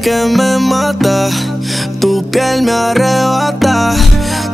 que me mata, tu piel me arrebata.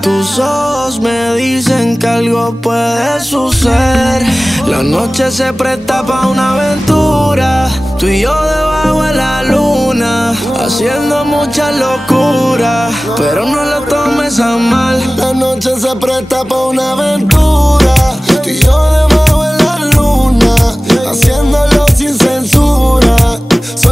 Tus ojos me dicen que algo puede suceder. La noche se presta para una aventura. Tú y yo debajo de la luna, haciendo mucha locura. Pero no lo tomes a mal. La noche se presta para una aventura. Tú y yo debajo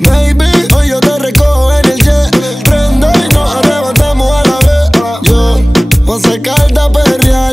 Baby, hoy yo te recojo en el jet. Prende y nos arrebatamos a la vez. Yo voy a sacarte a perrear.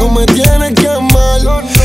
No me tienes que amar.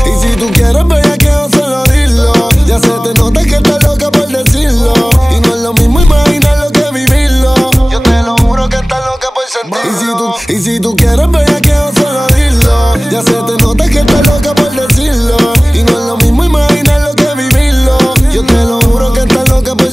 Y si tú quieres ver que yo solo dilo. Ya se te nota que estás loca por decirlo. Y no es lo mismo imaginarlo que vivirlo. Yo te lo juro que estás loca por sentirlo. Y si tú, y si tú quieres ver que yo solo dilo. Ya se te nota que estás loca por decirlo. Y no es lo mismo imaginarlo que vivirlo. Yo te lo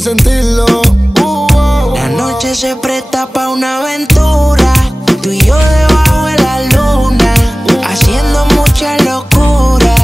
sentirlo. Uh, La noche se presta para una aventura. Tú y yo debajo de la luna, haciendo mucha locura.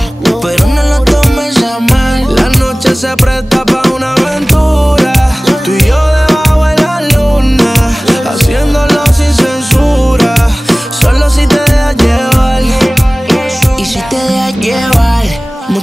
Pero no lo tomes a mal. La noche se presta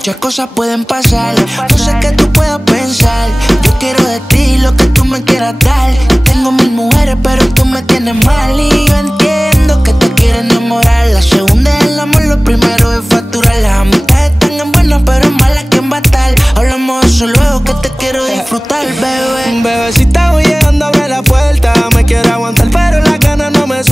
muchas cosas pueden pasar. No sé qué tú puedas pensar. Yo quiero de ti lo que tú me quieras dar. Tengo mil mujeres, pero tú me tienes mal. Y yo entiendo que te quieres enamorar. La segunda es el amor, lo primero es facturar. Las amistades están en buenas, pero en malas, ¿quién va a estar? Hablamos eso luego que te quiero disfrutar, bebé. Bebecita, voy llegando, abre la puerta. Me quiero aguantar,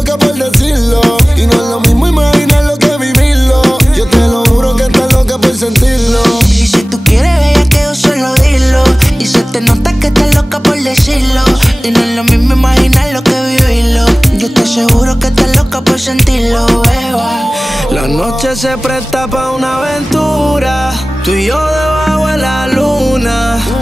loca por decirlo. Y no es lo mismo imaginarlo que vivirlo. Yo te lo juro que estás loca por sentirlo. Y si tú quieres yo solo dilo. Y se te nota que estás loca por decirlo. Y no es lo mismo imaginarlo que vivirlo. Yo te aseguro que estás loca por sentirlo, beba. La noche se presta para una aventura. Tú y yo debajo de la luna.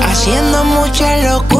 Haciendo mucha locura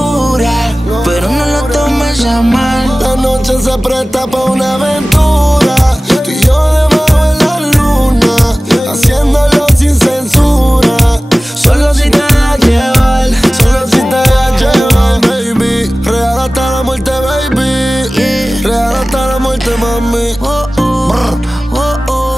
presta para una aventura. Tú y yo debajo en la luna, haciéndolo sin censura. Solo si te dejas llevar, solo si te dejas llevar, baby. Real hasta la muerte, baby. Real hasta la muerte, mami. Oh, oh, oh, oh.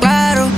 Claro.